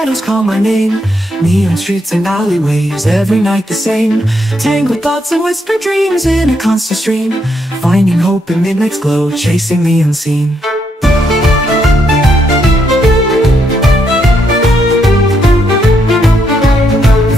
shadows call my name. Neon streets and alleyways, every night the same. Tangled thoughts and whispered dreams in a constant stream. Finding hope in midnight's glow, chasing the unseen.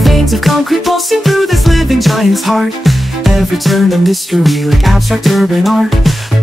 Veins of concrete pulsing through this living giant's heart. Every turn a mystery like abstract urban art.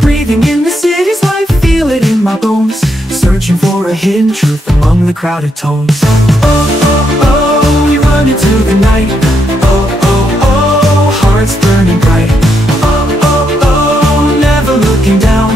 Breathing in the city's life, feel it in my bones. Searching for a hidden truth among the crowded tones. Oh, oh, oh, we run into the night. Oh, oh, oh, hearts burning bright. Oh, oh, oh, never looking down.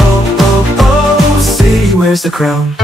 Oh, oh, oh, city wears the crown?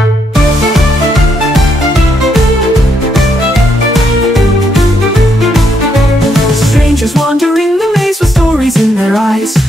Strangers wandering the maze with stories in their eyes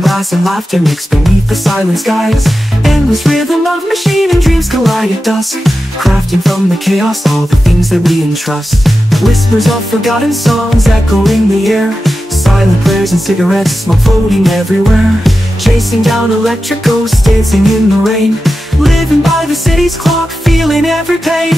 Glass and laughter mixed beneath the silent skies. Endless rhythm of machine and dreams collide at dusk Crafting from the chaos all the things that we entrust. Whispers of forgotten songs echoing the air Silent prayers and cigarettes, smoke floating everywhere. Chasing down electric ghosts, dancing in the rain Living by the city's clock, feeling every pain.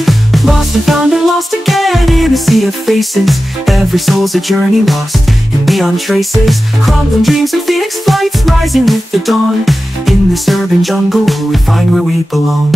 Lost and found and lost again in a sea of faces Every soul's a journey lost in neon traces Crumbling dreams and phoenix flights rising with the dawn. In this urban jungle we find where we belong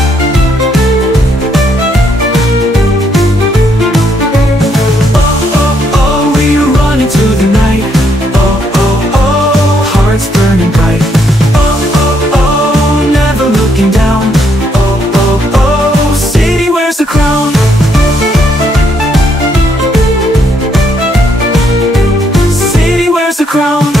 Crown